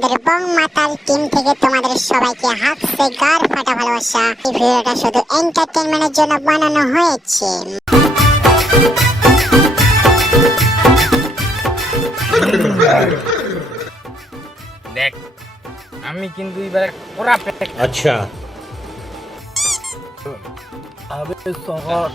আমাদের বং মাতার টিম থেকে তোমাদের সবাইকে হাত সে গার ফাটা ভালোবাসা। এই ভিডিওটা শুধু এন্টারটেনমেন্টের জন্য বানানো হয়েছে। দেখ আমি কিন্তু এবারে আচ্ছা। আবে সহর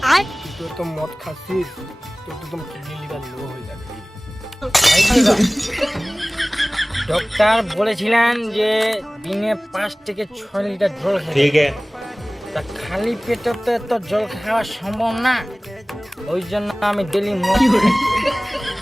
তো মদ খাসিস তো লো হয়ে যাবে। ডক্টর বলেছিলেন যে দিনে পাঁচ থেকে ছয় লিটার জল ঠিক তা খালি পেটে তো এত জল খাওয়া সম্ভব না। ওই জন্য আমি ডেলি মদ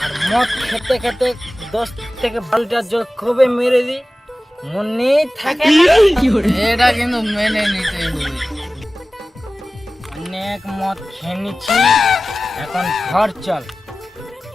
আর মদ খেতে খেতে দশ থেকে বারো লিটার জল কবে মেরে দিই। মনে থাকে এটা কিন্তু মেনে নিতে অনেক মদ খেয়ে নিচ্ছি। এখন ঘর চল।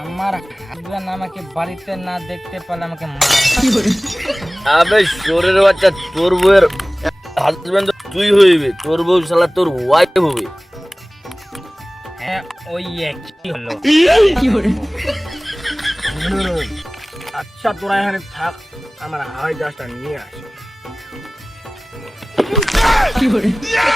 আমার হাজবেন্ড আমাকে বাড়িতে না দেখতে পারলে আমাকে আবে শরীর বাচ্চা তোর বউয়ের হাজবেন্ড তুই হইবে তোর বউ শালা তোর ওয়াইফ হবে। হ্যাঁ ওই একই হলো। আচ্ছা তোরা এখানে থাক আমার হাওয়াই জাহাজটা নিয়ে আসি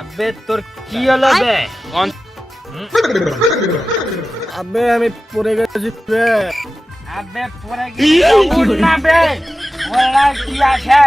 আবে তোর কি হলো বে? আবে আমি পড়ে গেছি রে। আবে পরে গিয়ে উঠ না বে। ওরা কি আছে?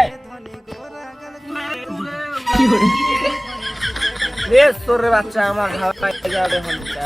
রে তোরে বাচ্চা আমার হাওয়াই যাবে হলটা।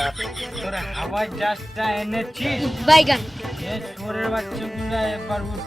তোর হাওয়াই জাস্টটা এনেছিস? বাইগান এ ছোরের বাচ্চাগুলা একবার উঠ।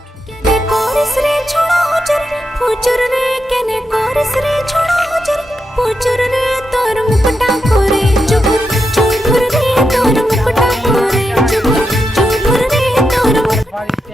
কোরিস রে ছোড়া হুজুর হুজুর রে কেনে কোরিস রে?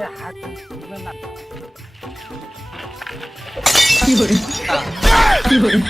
아주 죽으면 이거를. 이거를.